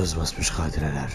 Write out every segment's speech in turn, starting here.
toz basmış xatirələr.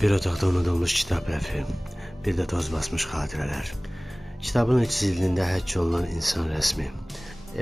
Bir otaqda unudulmuş kitab rəfi, bir də toz basmış xatirələr. Kitabın iç zillində həkk olunan insan rəsmi.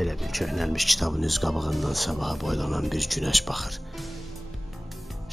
Elə bil köhnəlmiş kitabın üz qabığından sabaha boylanan bir günəş baxır.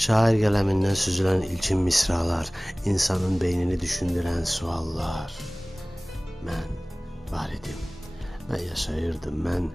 Şair qələmindən süzülən ilkin misralar, insanın beynini düşündürən suallar. Mən var idim. Mən yaşayırdım, mən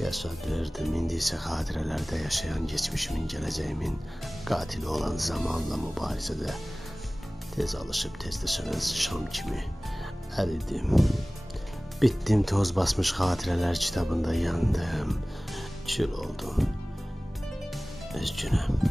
yaşadırdım. İndi isə xatirələrdə yaşayan keçmişimin, gələcəyimin qatili olan zamanla mübarizədə tez alışıb tezdə sönən şam kimi əridim. Bitdim toz basmış xatirələr kitabında yandım. Kül oldum. Üzgünəm.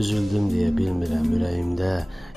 Üzüldüm deyə bilmirəm, ürəyimdə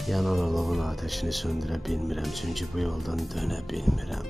yanan alovun atəşini söndürə bilmirəm, çünki bu yoldan dönə bilmirəm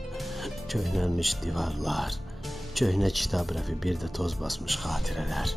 köhnəlmiş divarlar, köhnə kitab rəfi, bir də toz basmış xatirələr.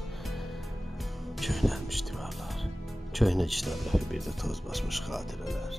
Köhnəlmiş divarlar, köhnə kitab rəfi, bir də toz basmış xatirələr.